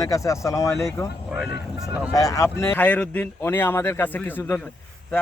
আপনার কাছে আসসালামু আলাইকুম। আপনি খায়েরউদ্দিন উনি আমাদের কাছে কিছু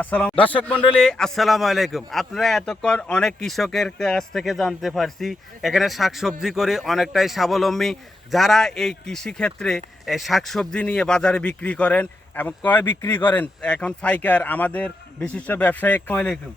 আসসালাম দর্শক মন্ডলী আসসালামু আলাইকুম। আপনারা এতক্ষণ অনেক কৃষকের কাছ থেকে জানতে পারছি এখানে শাকসবজি করে অনেকটাই স্বাবলম্বী। যারা এই কৃষি ক্ষেত্রে এই শাকসবজি নিয়ে বাজারে বিক্রি করেন এবং কয় বিক্রি করেন এখন ফাইকার আমাদের বিশিষ্ট ব্যবসায়ী আলাইকুম।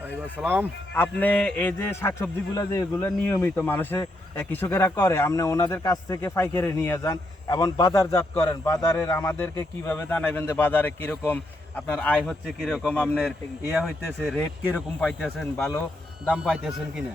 সালাম আপনি এই যে শাকসবজিগুলো যে এগুলো নিয়মিত মানুষের কৃষকেরা করে, আপনি ওনাদের কাছ থেকে পাইকারি নিয়ে যান এবং বাজারজাত করেন। বাজারের আমাদেরকে কীভাবে জানাবেন যে বাজারে কীরকম, আপনার আয় হচ্ছে কীরকম, আপনার ইয়ে হইতেছে রেট কীরকম পাইতেছেন, ভালো দাম পাইতেছেন কিনা?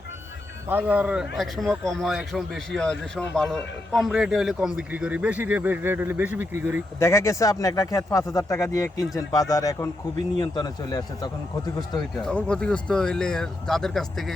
বাজার এক সময় কম হয় এক সময় বেশি হয় যে সময় ভালো কম রেটে হলে কম বিক্রি করি বেশি রেট হলে বেশি বিক্রি করি। দেখা গেছে আপনি একটা খেত পাঁচ হাজার টাকা দিয়ে কিনছেন বাজার এখন খুবই নিয়ন্ত্রণে চলে আসছে তখন ক্ষতিগ্রস্ত হইতে হয়। তখন ক্ষতিগ্রস্ত হইলে যাদের কাছ থেকে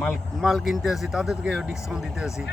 মাল মাল কিনতে আসি তাদেরকে ডিসকাউন্ট দিতে আসি।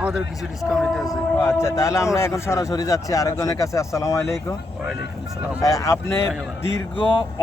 আমাদের কিছু ডিসকাউন্ট দিতে আসি। আচ্ছা তাহলে আমরা এখন সরাসরি যাচ্ছি আরেকজনের কাছে। আসসালামু আলাইকুম। ওয়ালাইকুম আসসালাম আপনি দীর্ঘ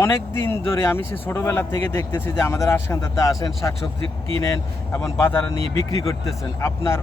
অনেক দিন ধরে আমি সে ছোটবেলা থেকে দেখতেছি যে আমাদের আশকান্তাতে আসেন শাকসবজি কিনেন এবং বাজারে নিয়ে বিক্রি করতেছেন। আপনার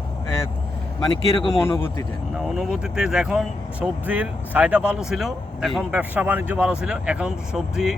মানে কীরকম অনুভূতিটা? না অনুভূতিতে যখন সবজির চাহিদা ভালো ছিল এখন ব্যবসা বাণিজ্য ভালো ছিল এখন সবজি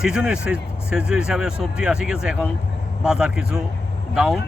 সিজনের সিজন হিসাবে সবজি আসি গেছে এখন বাজার কিছু ডাউন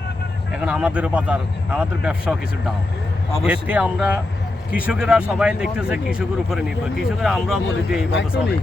এখন আমাদেরও বাজার আমাদের ব্যবসাও কিছু ডাউন অবশ্যই। এতে আমরা কৃষকেরা সবাই দেখতেছে কৃষকের উপরে নির্ভর। কৃষকেরা আমরা বলি যে এইভাবে চলে।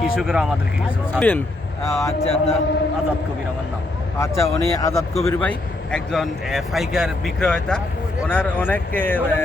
কৃষকেরা আমাদেরকে কিছু ছাড়- আচ্ছা আজাদ কবির আমার নাম। আচ্ছা উনি আজাদ কবির ভাই একজন ফাইকার বিক্রয়তা। ওনার অনেক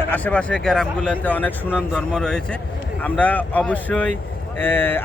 আশেপাশে গ্রামগুলোতে অনেক সুনাম ধর্ম রয়েছে। আমরা অবশ্যই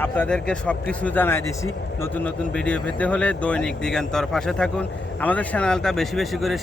আপনাদেরকে সব কিছু জানাই দিছি। নতুন নতুন ভিডিও পেতে হলে দৈনিক দিগান্তর পাশে থাকুন। আমাদের চ্যানেলটা বেশি বেশি করে